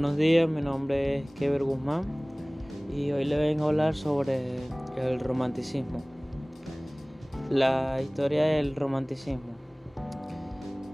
Buenos días, mi nombre es Kever Guzmán y hoy le vengo a hablar sobre el romanticismo. La historia del romanticismo.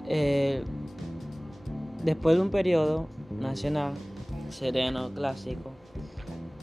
Eh, después de un periodo nacional, sereno, clásico,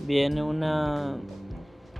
viene una,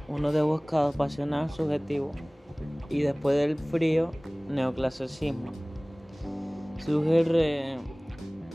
uno de buscado pasional subjetivo y después del frío, neoclasicismo. Surge el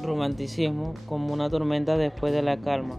romanticismo como una tormenta después de la calma.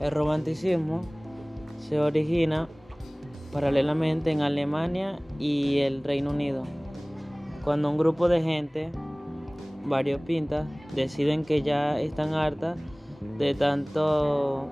El romanticismo se origina paralelamente en Alemania y el Reino Unido, cuando un grupo de gente, varios pintas, deciden que ya están hartas de tanto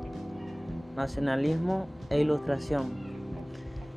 nacionalismo e ilustración.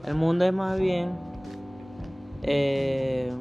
El mundo es más bien eh,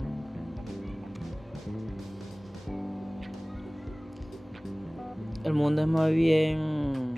El mundo es más bien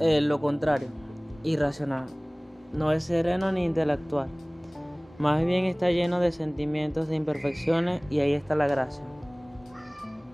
eh, lo contrario, irracional. No es sereno ni intelectual. Más bien está lleno de sentimientos de imperfecciones y ahí está la gracia.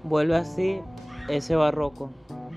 Vuelve así ese barroco,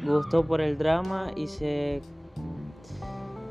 gusto por el drama y se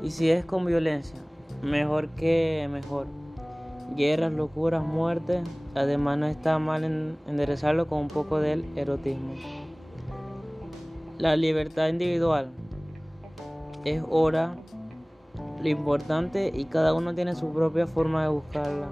y si es con violencia, mejor que mejor guerras, locuras, muertes. Además no está mal en enderezarlo con un poco del erotismo. La libertad individual es hora lo importante y cada uno tiene su propia forma de buscarla.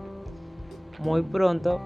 Muy pronto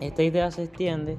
esta idea se extiende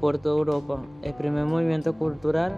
por toda Europa. El primer movimiento cultural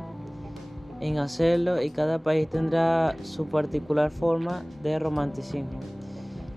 en hacerlo y cada país tendrá su particular forma de romanticismo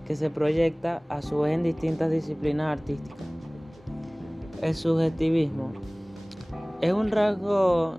que se proyecta a su vez en distintas disciplinas artísticas. El subjetivismo es un rasgo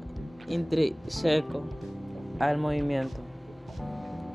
intrínseco al movimiento.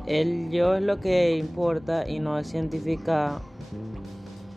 El yo es lo que importa y no es científica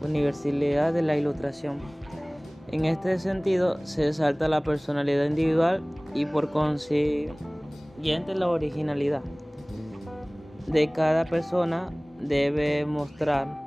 universalidad de la ilustración. En este sentido se salta la personalidad individual y por consiguiente la originalidad de cada persona debe mostrar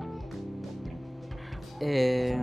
eh,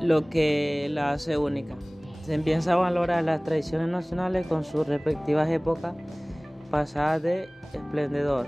lo que la hace única. Se empieza a valorar las tradiciones nacionales con sus respectivas épocas pasadas de esplendor.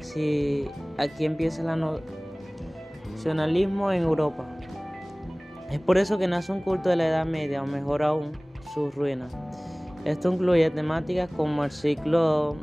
Si aquí empieza el nacionalismo en Europa. Es por eso que nace un culto de la Edad Media, o mejor aún, sus ruinas. Esto incluye temáticas como el ciclo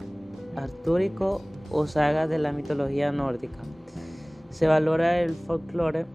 artúrico o sagas de la mitología nórdica. Se valora el folclore,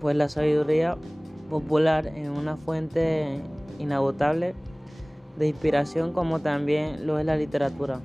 pues la sabiduría popular es una fuente inagotable de inspiración como también lo es la literatura.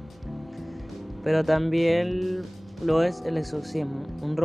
Pero también lo es el exorcismo. Un,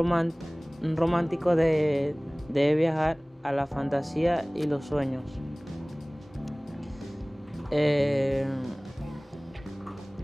romántico debe viajar a la fantasía y los sueños. Eh,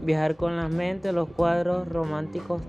viajar con las mentes, los cuadros románticos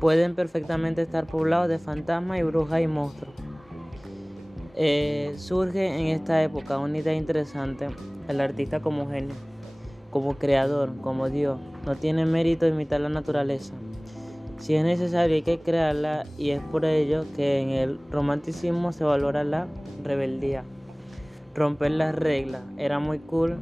pueden perfectamente estar poblados de fantasmas y brujas y monstruos. Eh, surge en esta época una idea interesante, el artista como genio, como creador, como Dios, no tiene mérito imitar la naturaleza. Si es necesario hay que crearla y es por ello que en el romanticismo se valora la rebeldía. Romper las reglas era muy cool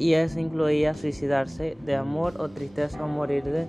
y eso incluía suicidarse de amor o tristeza o morir de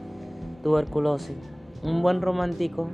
tuberculosis. Un buen romántico,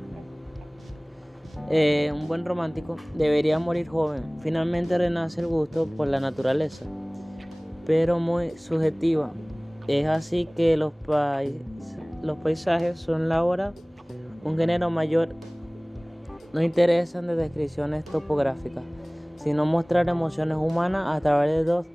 eh, un buen romántico debería morir joven. Finalmente renace el gusto por la naturaleza, pero muy subjetiva. Es así que los, los paisajes son la hora, un género mayor. No interesan de descripciones topográficas, sino mostrar emociones humanas a través de dos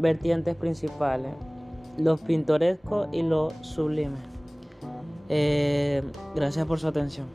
vertientes principales, los pintorescos y lo sublime. Eh, gracias por su atención.